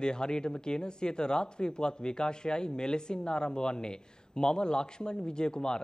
ආයිබෝවන් හරිදේ හරියටම කියන සියත රාත්‍රී පුවත් විකාශයයි මෙලෙසින් ආරම්භ වන්නේ මම ලක්ෂ්මන් විජයකුමාර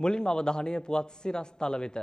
මුලින්ම අවධානය පුවත් සිරස් තල වෙත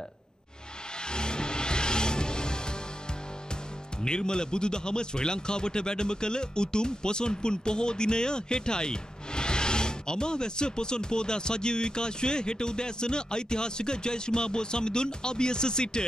නිර්මල බුදුදහම ශ්‍රී ලංකාවට වැඩම කළ උතුම් පොසොන්පුන් පොහෝ දිනය හෙටයි. අමාවැස්ස පොසොන් පෝදා සජීව විකාශය හෙට උදෑසන ඓතිහාසික ජයශ්‍රමාබෝ සමිඳුන් අභියස සිට.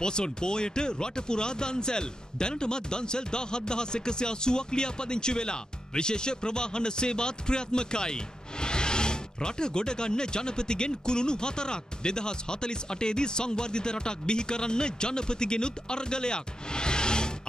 පොසොන් පෝයට රටපුරා දන්සැල් දැනටමත් දන්සැල් දා හද්දහස් එකසි අසුවක් ලියාපදිංචි වෙලා විශේෂ ප්‍රවාහන සේවාත් ක්‍රියාත්මකයි. රට ගොඩගන්න ජනපතිගෙන් කුළුණු හතරක් දෙදහස් හතලිස් අටේදී සංවර්ධිත රටක් බිහි කරන්න ජනපතිගෙනුත් අර්ගලයක්.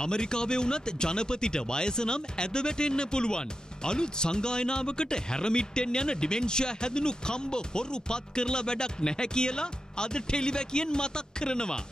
අමරිකාවේ වනත් ජනපතිට වයසනම් ඇද වැටෙන්න්න පුළුවන්. අලුත් සංගායනාවකට හැරමිට්ටෙන් යන ඩිමෙන්ශය හැදනු කම්බ හොරු පත් කරලා වැඩක් නැහැ කියලා අද ටෙලිවැකියෙන් මතක් කරනවා.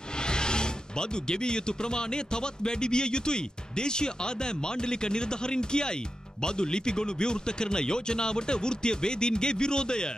බදු ගෙවිය යුතු ප්‍රමාණය තවත් වැඩිවිය යුතුයි. දේශීය ආදාය මාණ්ඩලික නිරධහරින් කියයි. බදු ලිපිගොනු විවෘත කරන යෝජනාවට වෘතිය වේදීන්ගේ විරෝධය.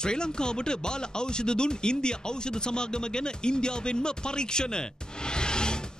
ශ්‍රී ලංකාවට බාල අවෂධ දුන් ඉන්දිය අවෂධ සමාගම ගැන ඉන්දියාවෙන්ම පරීක්ෂණ.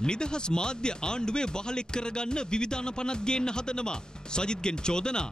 නිදහස් මාධ්‍ය ආණ්ඩුවේ වහලෙක් කරගන්න විධාන පනත්ගේන්න හදනවා. සජිත්ගෙන් චෝදනා.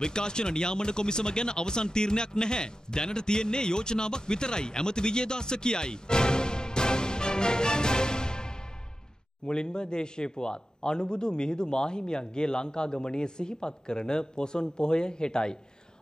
විකාශන නියාමන කොමිසම ගැන අවසන් තීරණයක් නැහැ. දැනට තියෙන්නේ යෝජනාවක් විතරයි ඇමති විජේදාස්ස කියයි. මුලින්ම දේශය පුවත් අනුබුදු මිහිදු මාහිමියන්ගේ ලංකාගමනය සිහිපත් කරන පොසොන් පොහොය හෙටයි.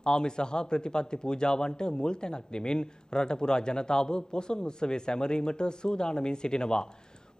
ආමි සහ ප්‍රතිපත්ති පූජාවන්ට මුල් තැනක් දෙමින් රටපුරා ජනතාව පොසොන් උත්සවේ සැමරීමට සූදානමින් සිටිනවා.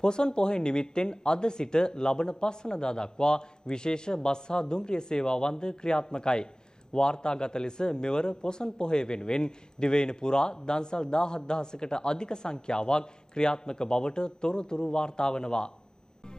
පොසොන් පොහොය නිමිත්තෙන් අද සිට ලබන පස්වනදා දක්වා විශේෂ බස් හා දුම්රිය සේවාවන්ද ක්‍රියාත්මකයි. වාර්තාගත ලෙස මෙවර පොසොන් පොහොය වෙනුවෙන් දිවයින පුරා දන්සල් දාහත් දහසකට අධික සංඛ්‍යාවක් ක්‍රියාත්මක බවට තොරතුරු වාර්තාවනවා.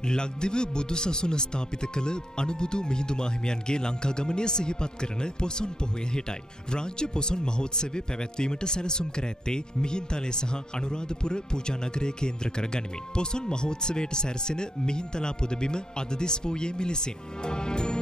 ලක්දිව බුදු සසුන ස්ථාපිත කළ අනුබුදු මිහිදු මාහිමියන්ගේ ලංකාගමනය සිහිපත් කරන පොසොන් පොහොය හෙටයි. රාජ්‍ය පොසොන් මහෝත්සවේ පැවැත්වීමට සැලසුම් කර ඇත්තේ මිහින්තලේ සහ අනුරාධපුර පූජානගරය කේන්ද්‍ර කර ගනිමින්. පොසොන් මහෝත්සවයට සැරසෙන මිහින්තලා පුදබිම අදදිස් වූයේ මිලෙසින්.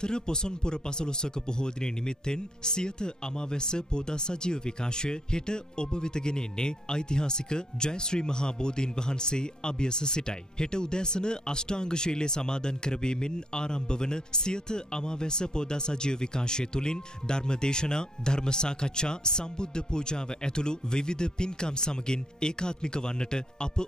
අතර පොසොන්පුර පසළොස්සක පොහෝදිනය නිමිත්තෙන් සියත අමාවැස්ස පෝදා සජීව විකාශය හෙට ඔබ වෙතගෙනෙන්නේ ඓතිහාසික ජයශ්‍රී මහා බෝධීන් වහන්සේ අභියස සිටයි. හෙට උදෑසන අෂ්ටාංගශීලය සමාදන් කරවීමෙන් ආරම්භ වන සියත අමාවැස්ස පෝදා සජීව විකාශය තුළින් ධර්මදේශනා ධර්මසාකච්ඡා සම්බුද්ධ පූජාව ඇතුළු විවිධ පින්කම් සමගින් ඒකාත්මික වන්නට අප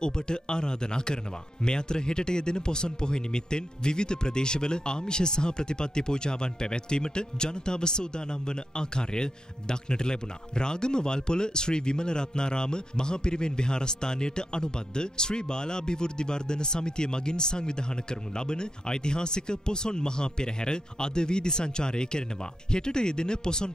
ඔබට ආරාධනා කරනවා. මේ අතර හෙට යෙදෙන පොසොන් පොහොය නිමිත්තෙන් විවිධ ප්‍රදේශවල ආමිෂ සහ ප්‍රතිපත්ති ප්‍රති පූජාවන් පැවැත්වීමට ජනතාව සූදානම් වන ආකාරය දක්නට ලැබුණා. රාගම වල්පොල ශ්‍රී විමල රත්නාරාම මහපිරිවෙන් විහාරස්ථානයට අනුබද්ධ ශ්‍රී බාලාභිවෘද්ධි වර්ධන සමිතිය මගින් සංවිධාන කරනු ලබන ඓතිහාසික පොසොන් මහා පෙරහැර අද වීදි සංචාරය කරනවා. හෙටට යෙදෙන පොසොන්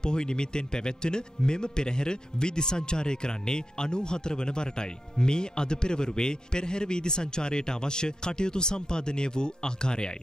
පොහොයි නිමිත්තෙන් පැවැත්වෙන මෙම පෙරහැර වීදි සංචාරය කරන්නේ අනූ හතර වන වරටයි. මේ අද පෙරවරුවේ පෙරහැර වීදි සංචාරයට අවශ්‍ය කටයුතු සම්පාදනය වූ ආකාරයයි.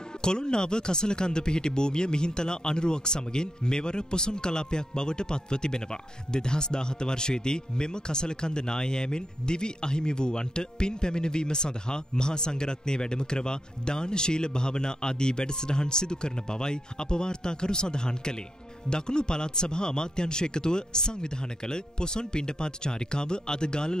කොළුන්නාව කසලකන්ද පිහිටි භූමිය මිහින්තලා අනුරුවක් සමගින් මෙවර පොසොන් කලාපයක් බවට පත්ව තිබෙනවා. දෙදහස් දාහත වර්ෂයේදී මෙම කසලකන්ද නායෑමෙන් දිවි අහිමි වූවන්ට පින් පැමිණවීම සඳහා මහා සංගරත්නය වැඩම කරවා දාන ශීල භාවනා ආදී වැඩසටහන් සිදු කරන බවයි අපවාර්තාකරු සඳහන් කළේ. දකුණු පළත් සභා අමාත්‍යංශ එකතුව සංවිධාන කළ පොසොන් පිණ්ඩපාත චාරිකාව අද ගාල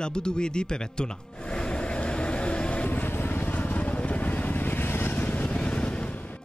ලබුදුවේදී පැවැත්වුණා.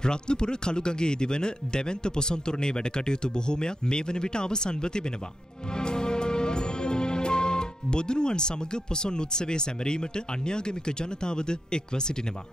රත්නපුර කළුගගේ ඉදිවන දැවන්ත පොසොන්තුරණේ වැඩකටයුතු බොහෝමයක් මේ වන විට අවසන්ව තිබෙනවා. බොදුනුවන් සමග පොසොන් උත්සවේ සැමරීමට අන්‍යාගමික ජනතාවද එක්ව සිටිනවා.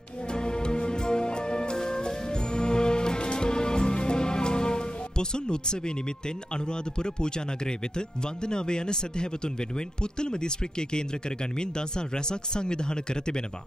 පොසොන් උත්සවේ නිමිත්තෙන් අනුරාධපුර පූජානගරය වෙත වන්දනාවේ යන සැදැහැවතුන් වෙනුවෙන් පුත්තලම දිස්ත්‍රික්කය කේන්ද්‍ර කරගනිමින් දන්සල් රැසක් සංවිධාන කර තිබෙනවා.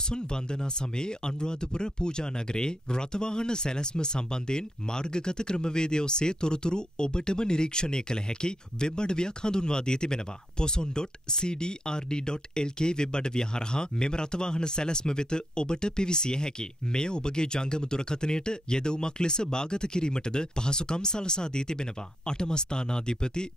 පොසොන් වන්දනා සමයේ අනුරාධපුර පූජානගරේ රථවාහන සැලැස්ම සම්බන්ධයෙන් මාර්ගගත ක්‍රමවේදය ඔස්සේ තොරතුරු ඔබටම නිරීක්ෂණය කළ හැකි වෙබ් අඩවියක් හඳුන්වා දී තිබෙනවා. poson.cdrd.lk වෙබ් අඩවිය හරහා මෙම රථවාහන සැලැස්ම වෙත ඔබට පිවිසිය හැකි. මෙය ඔබගේ ජංගම දුරකථනයට යෙදවුමක් ලෙස භාගත කිරීමටද පහසුකම් සලසා දී තිබෙනවා. අටමස්ථානාධිපති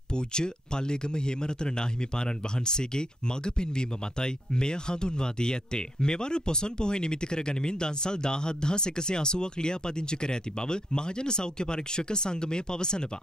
පූජ්‍ය පල්ලේගම හේමරතන නාහිමිපාණන් වහන්සේගේ මඟ පෙන්වීම මතයි මෙය හඳුන්වා දී ඇත්තේ. මෙවර පොසොන් පොහොය නිමිති කර ගනිමින් දන්සල් දාහත්දා එකසේ අසුවක් ලියා පදිංචි කර ඇති බව මහජන සෞඛ්‍ය පරීක්ෂක සංගමය පවසනවා.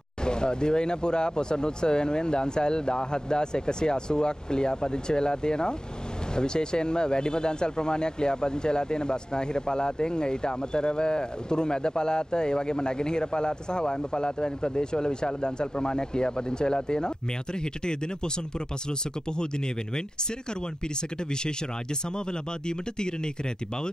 දිවයින පුරා පොසොනුත්ස වෙනුවෙන් දන්සැල් දාහත්දා එකසි අසුවක් ලියාපදිංචි වෙලා තියෙනවා. විශේෂයෙන්ම වැඩිම දන්සල් ප්‍රමාණයක් ලියාපදිංචි වෙලා තියෙන බස්නාහිර පළාතෙන් ඊට අමතරව උතුරු මැද පළාත ඒ වගේම නැගෙනහිර පළාත සහ වයඹ පළාත වැනි ප්‍රදේශවල විශාල දන්සල් ප්‍රමාණයක් ලියාපදිංචි වෙලා තියෙනවා. මේ අතර හෙටට යෙදෙන පොසොන්පුර පසළොස්වක පොහෝ දිනය වෙනුවෙන් සිරකරුවන් පිරිසකට විශේෂ රාජ්‍ය සමාව ලබා දීමට තීරණය කර ඇති බව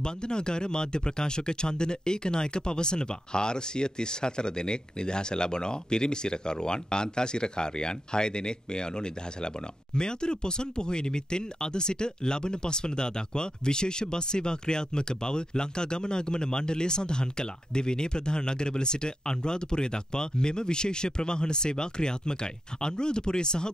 බන්ධනාගාර මාධ්‍ය ප්‍රකාශක චන්දන ඒකනායක පවසනවා. හාරසිය තිස් හතර දෙනෙක් නිදහස ලබනෝ පිරිමි සිරකරුවන් කාන්තා සිරකාරයන් හය දෙනෙක් මේ අනු නිදහස ලබනෝ. මේ අතර පොසොන් පොහොය නිමිත්තෙන් අද සිට ලබන පස්වනදා දක්වා විශේෂ බස් සේවා ක්‍රියාත්මක බව ලංකා ගමනාගමන මණ්ඩලය සඳහන් කළා. දෙවෙනේ ප්‍රධාන නගරවල සිට අනුරාධපුරය දක්වා මෙම විශේෂ ප්‍රවාහන සේවා ක්‍රියාත්මකයි. අනුරාධපුරය සහ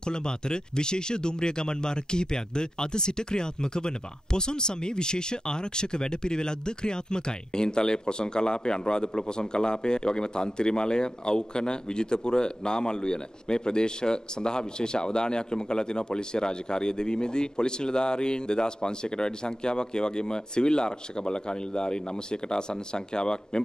කොළඹ අතර විශේෂ දුම්රිය ගමන් වාර කිහිපයක්ද අද සිට ක්‍රියාත්මක වනවා. පොසොන් සමයේ විශේෂ ආරක්ෂක වැඩපිළිවෙලක්ද ක්‍රියාත්මකයි. හින්තලේ පොසොන් කලාපේ අනුරාධපුර පොසොන් කලාපේ ඒ වගේම තන්තිරිමලය අවකන විජිතපුර නාමල්ලු යන මේ ප්‍රදේශ සඳහා විශේෂ අවධානයක් යොමු කළා තියෙනවා පොලිසිය රාජකාරිය දෙවීමේදී පොලිස් නිලධාරීන් 2500කට වැඩි සංඛ්‍යාවක් ඒ වගේම සිවිල් ආරක්ෂක බලකාන නිලධාරීන් 900කට ආසන්න සංඛ්‍යාවක් මෙම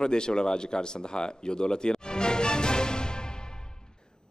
ප්‍රදේශවල රාජකාරි සඳහා යොදවලා තියෙනවා.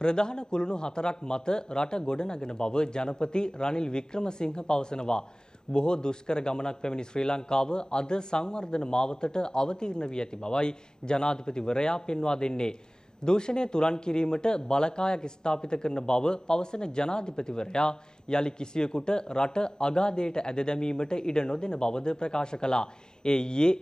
ප්‍රධාන කුළුණු හතරක් මත රට ගොඩනගෙන බව ජනපති රනිල් වික්‍රමසිංහ පවසනවා. බොහෝ දුෂ්කර ගමනක් පැමිණි ශ්‍රී ලංකාව අද සංවර්ධන මාවතට අවතීර්ණ වී ඇති බවයි ජනාධිපතිවරයා පෙන්වා දෙන්නේ. දූෂණය තුරන් කිරීමට බලකායක් ස්ථාපිත කරන බව පවසන ජනාධිපතිවරයා යළි කිසිවෙකුට රට අගාධයට ඇද දැමීමට ඉඩ නොදෙන බවද ප්‍රකාශ කළා. ඒ ඊයේ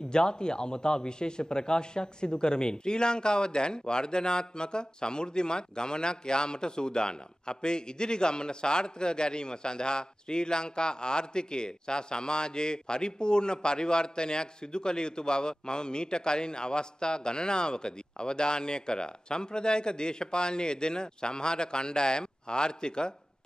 ජාතිය අමතා විශේෂ ප්‍රකාශයක් සිදු කරමින්. ශ්‍රී ලංකාව දැන් වර්ධනාත්මක සමෘද්ධිමත් ගමනක් යාමට සූදානම්. අපේ ඉදිරි ගමන සාර්ථක ගැනීම සඳහා ශ්‍රී ලංකා ආර්ථිකයේ සහ සමාජයේ පරිපූර්ණ පරිවර්තනයක් සිදු කළ යුතු බව මම මීට කලින් අවස්ථා ගණනාවකදී අවධානය කරා. සම්ප්‍රදායික දේශපාලනයේ යෙදෙන සමහර කණ්ඩායම් ආර්ථික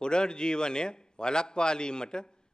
පුනර්ජීවනය වළක්වාලීමට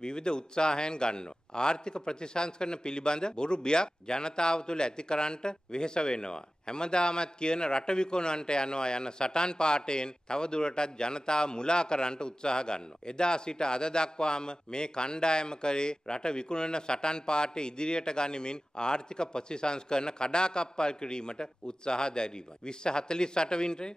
විවිධ උත්සාහයන් ගන්නවා. ආර්ථික ප්‍රතිසංස්කරණ පිළිබඳ බොරු බියක් ජනතාව තුළ ඇති කරන්නට වෙහෙස වෙනවා. හැමදාමත් කියන රට විකුණන්නට යනවා යන සටන් පාටයෙන් තවදුරටත් ජනතාව මුලා කරන්නට උත්සාහ ගන්නවා. එදා සිට අද දක්වාම මේ කණ්ඩායම කරේ රට විකුණන සටන් පාට ඉදිරියට ගනිමින් ආර්ථික ප්‍රතිසංස්කරණ කඩාකප්පල් කිරීමට උත්සාහ දැරීම. විස්ස හතලිස් සටවින්ටේ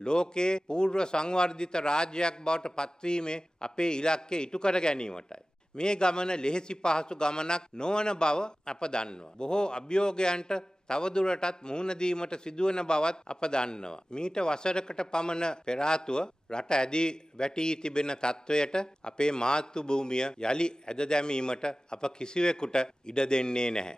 ලෝකයේ පූර්ව සංවර්ධිත රාජ්‍යයක් බවට පත්වීමේ අපේ ඉලක්කය ඉටු කර ගැනීමටයි. මේ ගමන ලෙහෙසි පහසු ගමනක් නොවන බව අප දන්නවා. බොහෝ අභියෝගයන්ට තවදුරටත් මුහුණදීමට සිදුවන බවත් අප දන්නවා. මීට වසරකට පමණ පෙරාතුව රට ඇදී වැටී තිබෙන තත්ත්වයට අපේ මාතෘ භූමිය යළි ඇද දැමීමට අප කිසිවෙකුට ඉඩ දෙන්නේ නැහැ.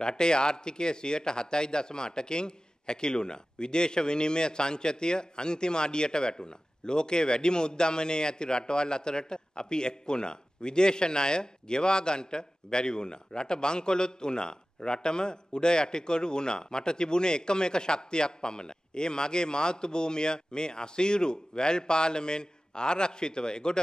රටේ ආර්ථිකය සියයට හතයි දසම අටකින් හැකිලුණා. විදේශ විනිමය සංචතිය අන්තිම අඩියට වැටුණා. ලෝකයේ වැඩිම උද්ධමනයේ ඇති රටවල් අතරට අපි එක් වුණා. විදේශ ණය ගෙවා ගන්නට බැරි වුණා. රට බංකොලොත් වුණා. රටම උඩ යටිකරු වුණා. මට තිබුණේ එකම එක ශක්තියක් පමණයි. ඒ මගේ මාතෘ භූමිය මේ අසීරු වැල් පාලමෙන් ආරක්ෂිතව එගොඩ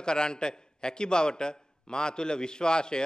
කරන්නට හැකි බවට මා තුළ විශ්වාසය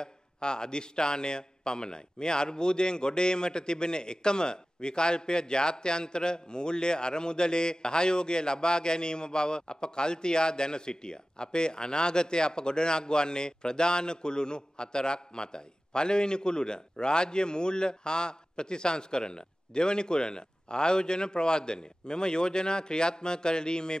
හා අධිෂ්ඨානය පමණයි. මේ අර්බූදයෙන් ගොඩේමට තිබෙන එකම විකල්පය ජාත්‍යන්තර මූල්‍ය අරමුදලේ සහයෝගය ලබා ගැනීම බව අප කල්තියා දැන සිටිය. අපේ අනාගතය අප ගොඩනක්වන්නේ ප්‍රධාන කුළුණු හතරක් මතයි. පළවෙනි කුළුණ රාජ්‍ය මූල්‍ය හා ප්‍රතිසංස්කරන. දෙවනි කුලන ආයෝජන ප්‍රවර්ධනය. මෙම යෝජනා ක්‍රියාත්මක කරලීමේ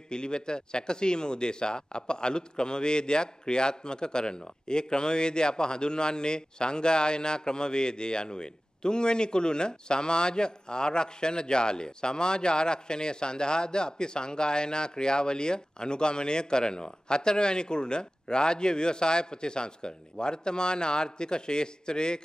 පිළිවෙත සැකසීම උදෙසා අප අලුත් ක්‍රමවේදයක් ක්‍රියාත්මක කරනවා. ඒ ක්‍රමවේදය අප හඳුන්වන්නේ සංගායනා ක්‍රමවේදය යනුවෙන්. තුන්වැනි කුළුණ සමාජ ආරක්ෂණ ජාලය. සමාජ ආරක්ෂණය සඳහාද අපි සංගායනා ක්‍රියාවලිය අනුගමනය කරනවා. හතරවැනි කුළුණ රාජ්‍ය ව්‍යවසාය ප්‍රතිසංස්කරණය. වර්තමාන ආර්ථික ශේස්ත්‍රයක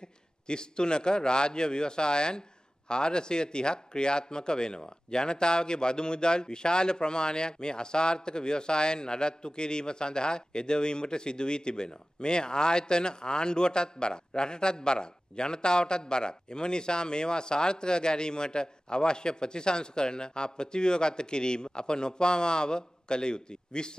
තිස්තුනක රාජ්‍ය ව්‍යවසායන් හාරසය තිහක් ක්‍රියාත්මක වෙනවා. ජනතාවගේ බදු මුදල් විශාල ප්‍රමාණයක් මේ අසාර්ථක ව්‍යවසායන් නඩත්තු කිරීම සඳහා එදවීමට සිදුවී තිබෙනවා. මේ ආයතන ආණ්ඩුවටත් බරක් රටටත් බරක්. ජනතාවටත් බරක්. එම නිසා මේවා සාර්ථක ගැරීමට අවශ්‍ය ප්‍රතිසංස්කරන හා ප්‍රතිව්‍යවගත කිරීම අප නොපමාව කළ යුතුයි. විස්ස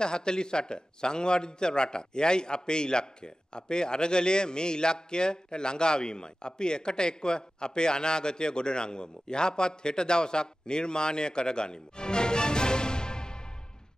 හතලිසට සංවර්ධිත රටක්. එයයි අපේ ඉලක්කය. අපේ අරගලය මේ ඉලක්කයට ළඟාවීමයි. අපි එකට එක්ව අපේ අනාගතය ගොඩනංවමු. යහපත් හෙට දවසක් නිර්මාණය කරගනිමු.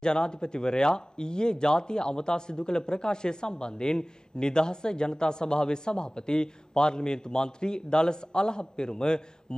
ජනාධිපතිවරයා ඊයේ ජාතිය අමතා සිදු කළ ප්‍රකාශය සම්බන්ධයෙන් නිදහස ජනතා සභාවේ සභාපති පාර්ලිමේන්තු මන්ත්‍රී ඩලස් අලහප්පෙරුම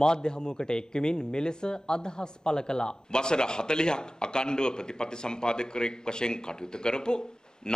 මාධ්‍ය හමුවකට එක්වමින් මෙලෙස අදහස් පළ කළා. වසර 40ක් අකණ්ඩව ප්‍රතිපත්ති සම්පාදකයෙක් වශයෙන් කටයුතු කරපු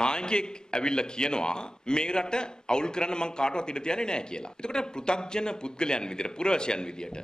නායකයෙක් ඇවිල්ලා කියනවා මේ රට අවුල් කරන්න මං කාටවත් ඉඩ තියන්නේ නැහැ කියලා. එතකොට පෘථග්ජන පුද්ගලයන් විදියට පුරවැසියන් විදියට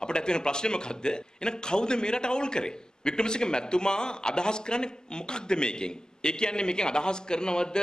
අපිට ඇති වෙන ප්‍රශ්නේ මොකද්ද? එහෙනම් කවුද මේ රට අවුල් කරේ? වික්‍රමසිංහ මැතිතුමා අදහස් කරන්නේ මොකක්ද මේකෙන්? ඒ කියන්නේ මේකෙන් අදහස් කරනවද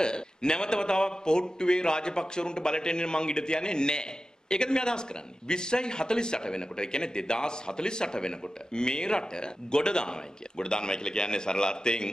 නැවත වතාවක් පොහොට්ටුවේ රාජපක්ෂවරුන්ට බලට එන්න මං ඉඩ තියන්නේ නැහැ. ඒකද මේ අදහස් කරන්නේ. 20යි 48 වෙනකොට, ඒ කියන්නේ 2048 වෙනකොට මේ රට ගොඩ දානවායි කිය. ගොඩ දානවායි කියලා කියන්නේ සරල අර්ථයෙන්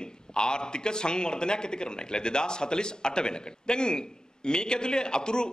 ආර්ථික සංවර්ධනයක් ඇති කරනවා කියලා. 2048 වෙනකොට. දැන් මේක ඇතුලේ අතුරු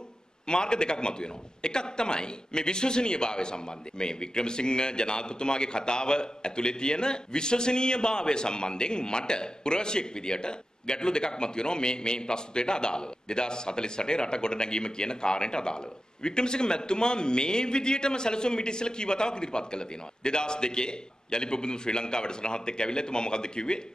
මාර්ග දෙකක් මතුවෙනවා. එකක් තමයි මේ විශ්වසනීයභාවය සම්බන්ධයෙන්. මේ වික්‍රමසිංහ ජනාධිපතිතුමාගේ කතාව ඇතුලේ තියෙන විශ්වසනීයභාවය සම්බන්ධයෙන් මට පුරවැසියෙක් විදියට ගැටලු දෙකක් මතුවෙනවා මේ මේ ප්‍රස්තුතයට අදාළව. 2048 රට ගොඩ නැගීම කියන කාරණයට අදාළව. වික්‍රමසිංහ මැතිතුමා මේ විදියටම සැලසුම් මිට ඉස්සෙල්ලා කී වතාවක් ඉදිරිපත් කළා තියෙනවා. 2002 යලි පුබුදු ශ්‍රී ලංකා වැඩසටහනත් එක්ක ඇවිල්ලා එතුමා මොකද්ද කිව්වේ?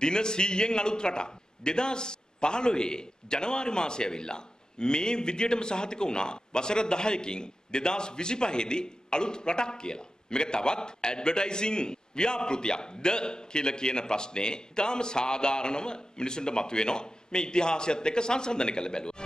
දින 100න් අලුත් රටක්. 2015 ජනවාරි මාසයේ ඇවිල්ලා මේ විදියටම සහතික වුණා වසර 10කින් 2025 දී අලුත් රටක් කියලා. මේක තවත් ඇඩ්වර්ටයිසිං ව්‍යාපෘතියක්ද කියලා කියන ප්‍රශ්නේ ඉතාම සාධාරණව මිනිසුන්ට මතුවෙනවා මේ ඉතිහාසයත් එක්ක සංසන්දනය කළ බැලුවා.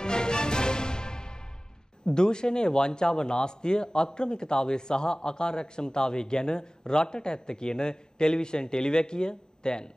දූෂණයේ වංචාව නාස්තිය අක්‍රමිකතාවය සහ අකාර්යක්ෂමතාවය ගැන රටට ඇත්ත කියන ටෙලිවිෂන් ටෙලිවැකිය දැන්.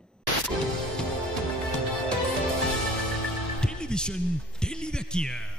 ටෙලිවිෂන් ටෙලිවැකිය.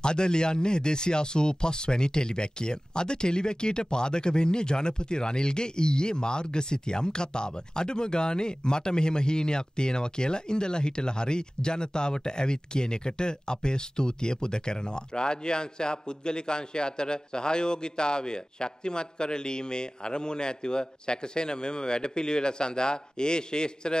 අද ලියන්නේ දෙසි අසූ පස්වැනි ටෙලිවැකිය. අද ටෙලිවැකීට පාදක වෙන්නේ ජනපති රනිල්ගේ ඊයේ මාර්ගසිතියම් කතාව. අඩුම ගානේ මට මෙහෙම හීනයක් තියෙනව කියලා ඉඳලා හිටල හරි ජනතාවට ඇවිත් කියන එකට අපේ ස්තුතිය පුද කරනවා. රාජ්‍යංශ හා පුද්ගලිකංශය අතර සහයෝගිතාවය ශක්තිමත් කරලීමේ අරමුණ ඇතිව සැකසෙන මෙම වැඩපිළිවෙල සඳහා ඒ ශේෂත්‍ර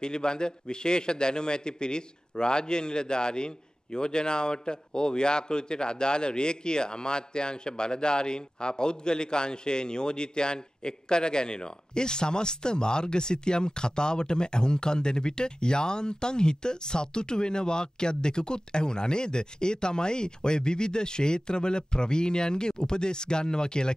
පිළිබඳ විශේෂ දැනුම ඇති පිරිස් රාජ්‍ය නිලධාරීන් යෝජනාවට හෝ ව්‍යාකෘතියට අදාළ රේකීය අමාත්‍යංශ බලධාරීන් හා පෞද්ගලිකාංශයේ නියෝජිතයන් එක්කර ගැනෙනවා. ඒ සමස්ත මාර්ගසිතියම් කතාවටම ඇහුන්කන් දෙන විට යාන්තන් හිත සතුටු වෙන වාක්‍යයක් දෙකකුත් ඇහුණ නේද. ඒ තමයි ඔය විවිධ ශේත්‍රවල ප්‍රවීණයන්ගේ උපදෙස් ගන්නවා කියලා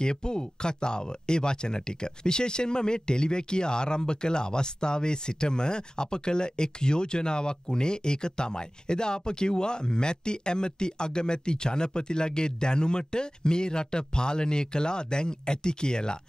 කියපු කතාව ඒ වචන ටික. විශේෂෙන්ම මේ ටෙලිවැකිය ආරම්භ කළ අවස්ථාවේ සිටම අප කළ එක් යෝජනාවක් වුණේ ඒක තමයි. එදා අප කිව්වා මැති ඇමති අගමැති ජනපතිලගේ දැනුමට මේ රට පාලනය කලා දැන් ඇති කියලා.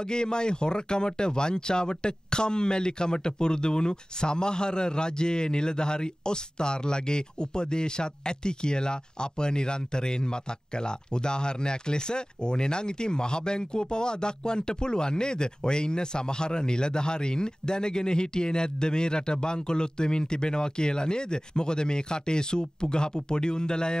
ඒවගේමයි හොරකමට වංචාවට කම්මැලිකමට පුරුදු වුණු සමහර රජයේ නිලධහරි ඔස්තාර්ලගේ උපදේශත් ඇති කියලා අප නිරන්තරයෙන් මතක් කලා. උදාහරණයක් ලෙස ඕනෙනං ඉතින් මහබැංකුව පවා දක්වන්ට පුළුවන්නේද. ඔය ඉන්න සමහර නිලධහරින් දැනගෙන හිටියේ නැද්ද මේ රට බංකොලොත්වමින් තිබෙනවා කියලා නේද. මොකද මේ කටේ සූප්පු ගහපු පොඩි උන්දලය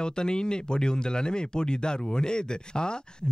ඔතන ඉන්නේ පොඩි උන්දලන මේ පොඩි දරුවෝ නේද.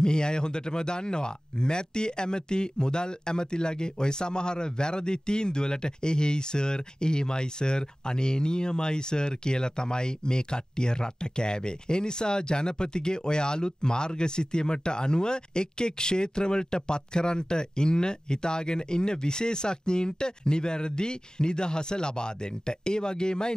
මේ අය හොඳටම දන්නවා. මැති ඇමති මුදල් ඇමතිලගේ ඔය සමහර වැරදි තීන්දුවලට එහෙයිසර් ඒමයිසර් අනේනියමයිසර් කියල තමයි මේ කට්ටිය රට්ට කෑවේ. එනිසා ජනපතිගේ ඔය අලුත් මාර්ගසිතියමට අනුව එක් එක් ක්ෂේත්‍රවලට පත්කරන්ට ඉන්න හිතාගෙන ඉන්න විශේසක්ඥීන්ට නිවැරදි නිදහස ලබාදෙන්ට. ඒ වගේමයි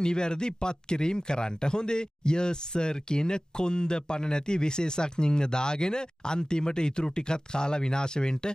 නිවැරදි පත්කිරීම් කරන්නට හොඳේ යසර් කියන කොන්ද පණ නැති විශේසක්ඥිංහ දාගෙන අන්තිමට ඉතුරු ටිකත් කාලා විනාශවෙන්ට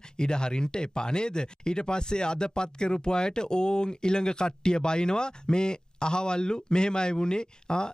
ඉඩහරින්ට එපානේද. ඊට පස්සේ අද පත්කරපු අයට ඕන් ඉළඟ කට්ටිය බයිනවා මේ අහවල්ලු මෙහෙමයි වුණේ.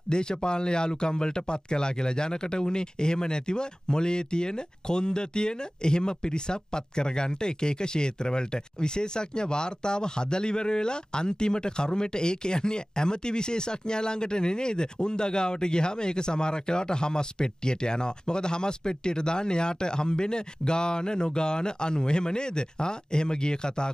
දේශපාලන යාලුකම්වලට පත් කලා කියලා. ජනකට වුණේ එහෙම නැතිව මොලේ තියෙන කොන්ද තියෙන එහෙම පිරිසක් පත් කරගන්ට එක එක ශේත්‍රවලට. විශේෂඥ වාර්තාව හදලිවර වෙලා අන්තිමට කරුමට ඒ යන්නේ ඇමති විශේෂඥාලාංගට නෙනේද උන්දගාවට ගහම ඒක සමාරක් කලාට හමස් පෙට්ටියට යනවා. මොකද හමස් පෙට්ටියට දාන්න යාට හම්බෙන ගාන නොගාන අනු එහෙම නේද? එහෙම ගිය කතා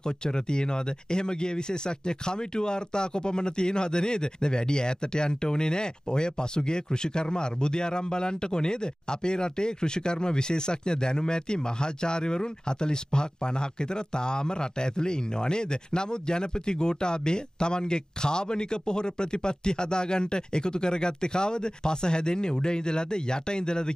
කොච්චර තියෙනවාද? එහෙමගේ විශේෂඥ කමිටු වාර්තා කොපමන තියෙනවාද නේද? වැඩි ඇතට යන්ට ඕනේ නෑ. ඔය පසුගේ කෘෂිකර්ම අර්බුධ අරම් බලන්ට කොනේද අපේ රටේ කෘෂිකර්ම විශේෂඥ දැනුම ඇති මහාචාරිවරුන් හතලිස් පහක් පණහක් විතර තාම රට ඇතුළේ ඉන්නවා නේද? නමුත් ජනපති ගෝටාබේ තමන්ගේ කාබනික පොහොර ප්‍රතිපත්ති හදාගන්ට එකතු කරගත්ත කාවද? පස හැදෙන්නේ උඩ ඉඳලද යට ඉඳලද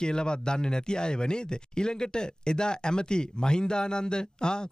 කියලවත් දන්න නැති අය වනේද. ඉළඟට එදා ඇමති මහින්දානන්ද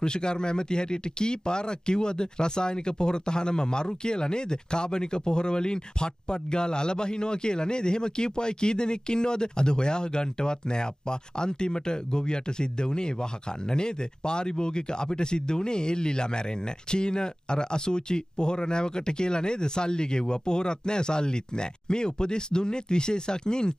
කෘෂිකර්ම ඇමති හැටියට කී පාරක් කිව්වද? රසායනික පොහොර තහනම මරු කියලා නේද? කාබනික පොහොරවලින් පට්පට් ගාල අලබහිනවා කියලා නේ දෙහෙම කීපයි කීදනෙක් ඉන්නවද? අද හොයා ගන්ටවත් නෑ අප්පා. අන්තිමට ගොවියට සිද්ධ වනේ වහකන්න නේද? පාරිභෝගික අපිට සිද්ධ වනේ එල්ලිලා මැරෙන්න. චීන අර අසූචි පොහොර නැවකට කියලා නේද? සල්ලි ගෙව්වා. පොහොරත් නෑ සල්ලිත් නෑ. මේ උපදෙස් දුන්නෙත් විශේෂක්ඥින්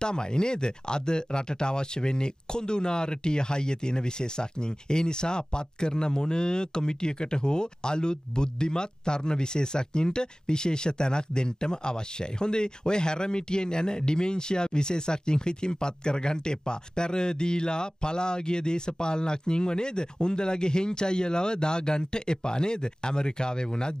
තමයි නේද? අද රටට අවශ්‍ය වෙන්නේ කොඳුනාරටිය හයිය තියෙන විශේෂක්ඥින් ඒ නිසා පත් කරන මොන කොමිටියකට හෝ අලුත් බුද්ධිමත් තරුණ විශේෂක්ඥින්ට විශේෂ තැනක් දෙන්ටම අවශ්‍යයි. හොඳේ ඔය හැරමිටියෙන් යන ඩිමේන්ශයා විශේෂක්ඥින් හිතින් පත් කරගන්ට එපා. පැරදීලා පලාගිය දේශපාලනක්ඥින් වනේද උන්දලගේ හෙංචයියලව දාගන්ට එපා නේද? ඇමරිකාවේ වුණත්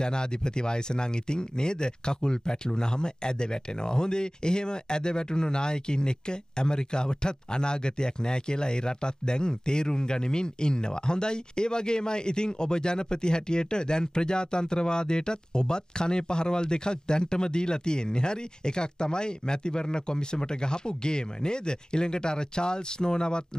ජනාධිපති වයසනං ඉතින් නේද? කකුල් පැටලුනහම ඇද වැටෙනවා. හොඳේ එහෙම ඇද වැටුණු නායකින් එක්ක ඇමරිකාවටත් අනාගතයක් නෑ කියලා ඒ රටත් දැන් තේරුම් ගනිමින් ඉන්නවා. හොඳයි ඒ වගේමයි ඉතින් ඔබ ජනපති හැටියට දැන් ප්‍රජාතන්ත්‍රවාදයටත් ඔබත් කනේ පහරවල් දෙකක් දැන්ටම දීලා තියෙන්නේ. හරි? එකක් තමයි මැතිවරණ කොමිසමට ගහපු ගේම නේද? ඉළඟට අර චාල්ස් නෝනවත්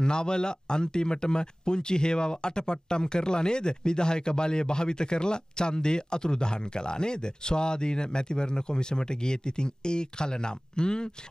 නවල අන්තිමටම පුංචි හේවාව අටපට්ටම් කරලා නේද? විදාහයක බලය භාවිත කරලා චන්දේ අතුරුදහන් කලා නේද? ස්වාධීන මැතිවරණ කොමිසමට ගියත් ඉතින් ඒ කලනම්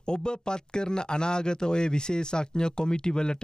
ඔබ පත් කරන අනාගත ඔය විශේෂඥ කොමිටිවලට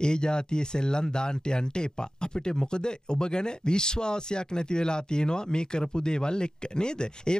ඒ ජාතිය සෙල්ලන් දාන්ටයන්ට එපා. අපිට මොකද ඔබ ගැන විශ්වාසයක් නැති වෙලා තියෙනවා මේ කරපු දේවල් එක්ක නේද? ඒ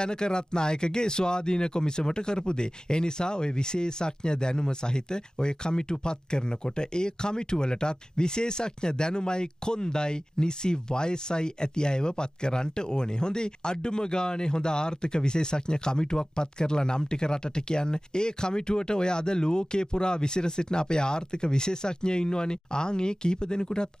වගේමයි ජනකරත්නායකගේ ස්වාධීන කොමිසමට කරපුදේ එනිසා ඔය විශේෂඥ දැනුම සහිත ඔය කමිටු පත් කරනකොට ඒ කමිටුවලටත් විශේෂඥ දැනුමයි කොන්දයි නිසි වයසයි ඇති අයව පත් කරන්නට ඕනේ. හොඳේ අඩුම ගානේ හොඳ ආර්ථික විශේෂඥ කමිටුවක් පත් කරලා නම්ටික රටට කියන්න. ඒ කමිටුවට ඔය අද ලෝකේ පුරා විසිර සිටින අපේ ආර්ථික විශේෂඥ ඉන්නවනේ. ආගේ කීප දෙනෙකුටත්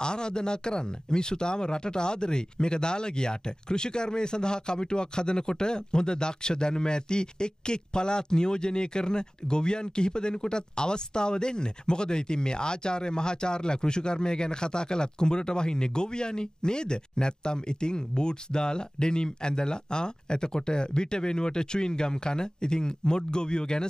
ආරාධනා කරන්න. මිස්සුතාම රටට ආදරෙයි. මේක දාලා ගියාට. කෘෂිකර්මය සඳහා කමිටුවක් හදනකොට හොඳ දක්ෂ දැනුම ඇති එක් එක් පලාත් නියෝජනය කරන ගොවියන් කිහිප දෙනෙකුටත් අවස්ථාව දෙන්න. මොකද ඉතින් මේ ආචාරය මහාචාරල කෘෂිකර්මය ගැන කතා කළත් කුඹරට වහින්නේ ගොවියනි නේද? නැත්තම් ඉතිං බූට්ස් දාලා ඩෙනිම් ඇඳලා ඇතකොට විට වෙනුවට චුයින් ගම් කන ඉතින් මොඩ් ගොවියෝ ගැන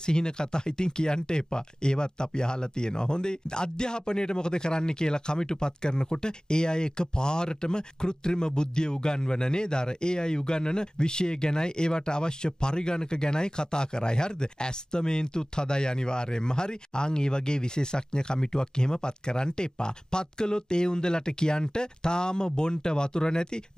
සිහින කතා ඉතින් කියන්ට එපා. ඒවත් අපි අහලා තියෙනවා. හොඳේ අධ්‍යාපනයට මොකද කරන්න කියලා කමිටු පත් කරනකොට ඒ අය එක පාරටම කෘත්‍රිම බුද්ධිය උගන්වනනේ දර ඒ අයි උගන්නන විෂය ගැනයි ඒවට අවශ්‍ය පරිගණක ගැනයි කතා කරයි. හරිද? ඇස්තමේන්තුත් හදයි අනිවාරයෙන්ම. හරි. අං ඒ වගේ විශේෂඥ කමිටුවක් එහෙම පත් කරන්නට එපා. පත්කලොත් ඒ උන්දලට කියන්ට තාම බොන්ට වතුර නැති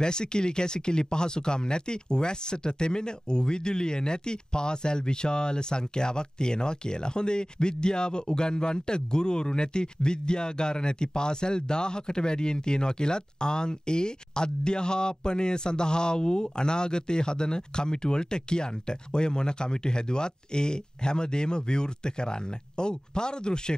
වැසිකිලි කැසිකිලි පහසුකම් නැති වැස්සට තෙමෙන උවිදුලිය නැති පාසැල් විශාල සංඛ්‍යාවක් තියෙනවා කියලා. හොඳේ විද්‍යාව උගන්වන්ට ගුරුවරු නැති විද්‍යාගාර නැති පාසැල් දාහකට වැඩියෙන් තියෙනවා කියලත් ආං ඒ අධ්‍යාපනය සඳහා වූ අනාගතය හදන කමිටුවල්ට කියන්ට ඔය මොන කමිටු හැදුවත් ඒ හැමදේම විවෘත්ත කරන්න. ඔවු පාරදෘශ්‍ය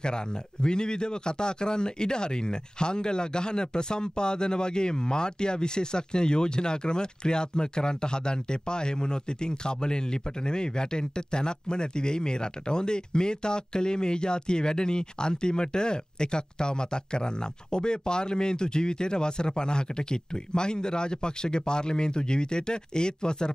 කරන්න විනිවිධව කතා කරන්න ඉඩහරින්න. හංගල ගහන ප්‍රසම්පාදන වගේ මාටිය විශේෂක්ඥ යෝජනා ක්‍රම ක්‍රියාත්ම කරන්ට හදන්ට එපා හෙමුණොත් ඉතින් කබලෙන් ලිපට නෙවෙයි වැටෙන්ට තැනක්ම නැතිවෙයි මේ රට හොඳේ මේ තාක් කළේ මේ ජාතිය වැඩනි අන්තිමට එකක් තව මතක් කරන්න. ඔබේ පාර්ලිමේන්තු ජීවිතයට වසර පණහකට කිට්ටුයි. මහින්ද රාජපක්ෂගේ පාර්ලිමේන්තු ජීවිතයට ඒත් වසර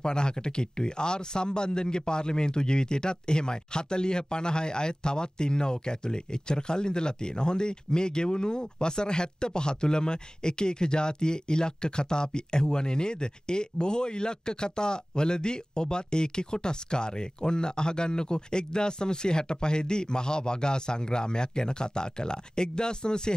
පණහකට කිට්ටුයි. ආර් සම්බන්ධන්ගේ පාර්ලිමේන්තු ජීවිතයටත් එහෙමයි. හතලිය පණහයි අය තවත් ඉන්න ඕක ඇතුළේ එච්චර කල්ලිඳලා තියෙන හොඳේ මේ ගෙවුණු වසර හැත්ත පහතුළම එක එක ජාතිය ඉලක්ක කතාපි ඇහුවනේ නේද. ඒ බොහෝ ඉලක්ක කතා වලදී ඔබත් ඒක කොටස්කාරයෙක් ඔන්න අහගන්නකු එක්දා සමසය හැට පහෙදී මහා වගා සංග්‍රාමයක් ගැන කතා කලා. එක්දා සමසේ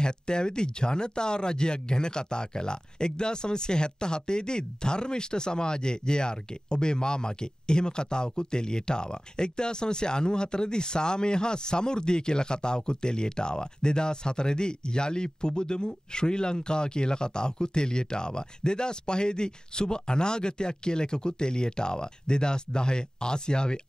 හැත්තෑවිදි ජනතා රජයක් ගැන කතා කලා. එක්දා සමස්ය හැත්ත හතේදී ධර්මිෂ්ට සමාජයේ ජයාර්ගේ ඔබේ මාමගේ එහෙම කතාවකුත් එලියට ආවා. එක්දා සමසය අනුහතරදි සාමය හා සමුෘද්ධිය කියල කතාවකුත් එලියට ආවා. දෙදස් හතරදි යළි පුබුදමු ශ්‍රී ලංකා කියල කතාවකුත් එලියට ආවා. දෙදස් පහේදි සුබ අනාගතයක් කියලෙකුත් එලියට ආවා. දෙදස් දහය ආසියාවේ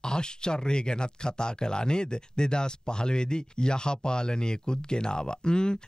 ආශ්චර්ය ගැනත් කතා කලා නේද. දෙදස් පහළවෙදි යහපාලනයකුත් ගෙනාව.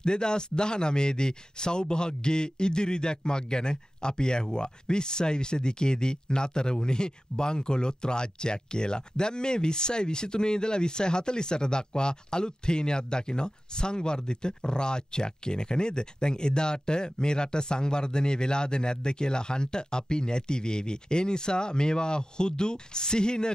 දෙදස් දහනමේදී සෞභාග්ගේ ඉදිරි දැක්මක් ගැන අපි ඇහුවා. විස්සයි විසදිකේදී නතර වුණේ බංකොලොත් රාජ්‍යයක් කියලා. දැම් මේ විස්සයි විසිතුනේ ඉදලා විස්සයි හතලිස්සට දක්වා අලුත්හේනයක් දකින සංවර්ධිත රාජ්‍යයක් කියනක නේද. දැන් එදාට මේ රට සංවර්ධනය වෙලාද නැද්ද කියලා හන්ට අපි නැතිවේවි. ඒ නිසා මේවා හුදු සිහින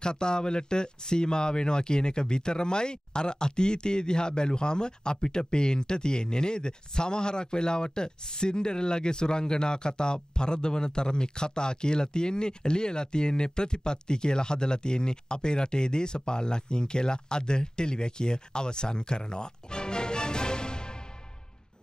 කතාවලට සීමාවෙනවා කියනක විතරමයි අර අතීතයේ දිහා බැලුහාම අපිට පේන්ට තියෙන්නේ නේද. සමහරක් වෙලාවට සින්ඩරල්ලගේ සුරංගනා කතා පරදවන තරමි කතා කියලා තියෙන්නේ ලියලා තියෙන්නේ ප්‍රතිපත්ති කියලා හදලා තියෙන්නේ අපේ රටේ දේශපාලනඥින් කියලා අද ටෙලිවැකිය අවසන් කරනවා.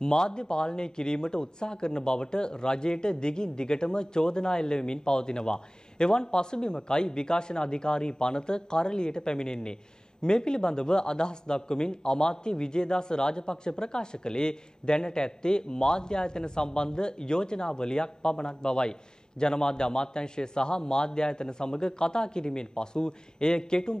මාධ්‍ය පාලනය කිරීමට උත්සාහ කරන බවට රජයට දිගින් දිගටම චෝදනා එල්ලවෙමින් පවතිනවා. එවන් පසුබිමකයි විකාශන අධිකාරී පනත කරලියට පැමිණෙන්නේ. මේ පිළිබඳව අදහස් දක්වමින් අමාත්‍ය විජේදාස රාජපක්ෂ ප්‍රකාශ කළේ දැනට ඇත්තේ මාධ්‍යායතන සම්බන්ධ යෝජනාවලියක් පමණක් බවයි. ජනමාධ්‍ය අමාත්‍යංශය සහ මාධ්‍යායතන සමග කතා කිරීමෙන් පසු එය කෙටුම්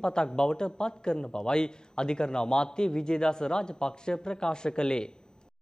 පතක් බවට පත් කරන බවයි අධිකරණ අමාත්‍ය විජේදාස රාජපක්ෂ ප්‍රකාශ කළේ.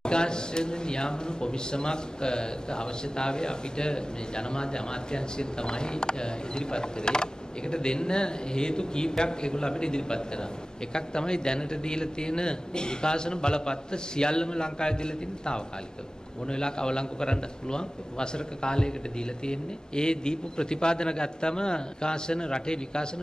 විකාශන නියාමන කොමිස්සමක් අවශ්‍යතාවය අපිට මේ ජනමාධ්‍ය අමාත්‍යංශයෙන් තමයි ඉදිරිපත් කරේ. ඒකට දෙන්න හේතු කීපයක් ඒගොල්ලෝ අපිට ඉදිරිපත් කරා. එකක් තමයි දැනට දීලා තියෙන විකාශන බලපත්‍ර සියල්ලම ලංකාවේ දීලා තියෙන తాවකාලිකව. මොන වෙලාවක අවලංගු කරන්න පුළුවන් වසරක කාලයකට දීලා තියෙන්නේ. ඒ දීපු ප්‍රතිපාදන ගත්තම විකාශන රටේ විකාශන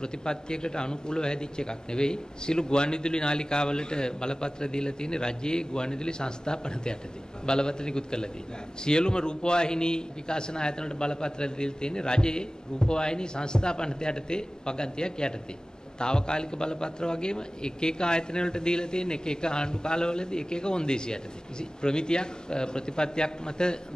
ප්‍රතිපත්තියකට අනුකූලව හැදිච්ච එකක් නෙවෙයි. සිළු ගුවන්විදුලි නාලිකාවලට බලපත්‍ර දීලා තියෙන්නේ රජයේ ගුවන්විදුලි සංස්ථා පනත යටතේ. බලපත්‍ර නිකුත් කරලා තියෙනවා. සියලුම රූපවාහිනී විකාශන ආයතන වලට බලපත්‍ර දීලා තියෙන්නේ රජයේ රූපවාහිනී සංස්ථා පනත යටතේ වගන්තියක් යටතේ. తాවකාලික බලපත්‍ර වගේම එක එක ආයතන වලට දීලා තියෙන එක එක ආණ්ඩු කාලවලදී එක එක ඔන්දේසියට කිසි ප්‍රමිතියක් ප්‍රතිපත්තියක් මත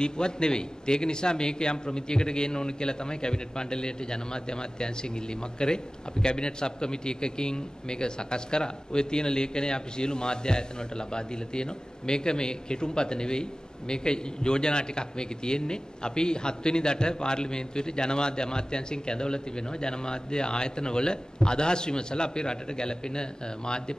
දීපුවත් නෙවෙයි. ඒක නිසා මේක යම් ප්‍රමිතියකට ගේන්න ඕන කියලා තමයි කැබිනට් මණ්ඩලයට ජනමාධ්‍ය අමාත්‍යාංශයෙන් ඉල්ලීමක් කරේ. අපි කැබිනට් සබ් කමිටි එකකින් මේක සකස් කරා. ඔය තියෙන ලේඛනය අපි සියලු මාධ්‍ය ආයතන වලට ලබා දීලා තියෙනවා. මේක මේ කෙටුම්පත නෙවෙයි මේක යෝජනා ටිකක් මේකේ තියෙන්නේ. අපි 7 වෙනිදාට පාර්ලිමේන්තුවේ ජනමාධ්‍ය අමාත්‍යාංශයෙන් කැඳවලා තිබෙනවා. ජනමාධ්‍ය ආයතනවල අදහස් විමසලා අපේ රටට ගැළපෙන මාධ්‍ය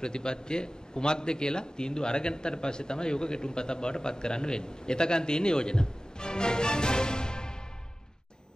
ප්‍රතිපත්තිය කුමක්ද කියලා තීන්දුව අරගෙනතර පස්සේ තමයි යෝග කෙටුම්පතක් බවට පත් කරන්න වෙන්නේ. එතකන් තියෙන යෝජනා.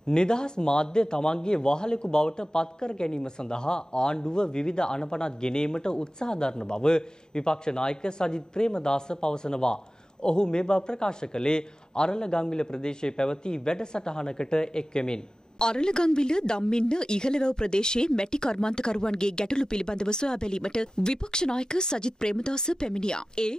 නිදහස් මාධ්‍ය තමන්ගේ වහලෙකු බවට පත්කර ගැනීම සඳහා ආණ්ඩුව විවිධ අනපනත් ගෙනීමට උත්සාහ දරන බව විපක්ෂ නායක සජිත් ප්‍රේමදාස පවසනවා. ඔහු මේ බව ප්‍රකාශ කළේ අරල ගංවිල ප්‍රදේශයේ පැවති වැඩසටහනකට එක්වෙමින්. අරලගංවිල දම්මින්න ඉහළවැව ප්‍රදේශයේ මැටි කර්මාන්තකරුවන්ගේ ගැටලු පිළිබඳව සොයා බැලීමට විපක්ෂනායක සජිත් ප්‍රේමදාස පැමිණියා. ඒ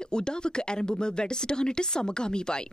උදාවක ඇරඹුම වැඩසටහනට සමගාමීවයි.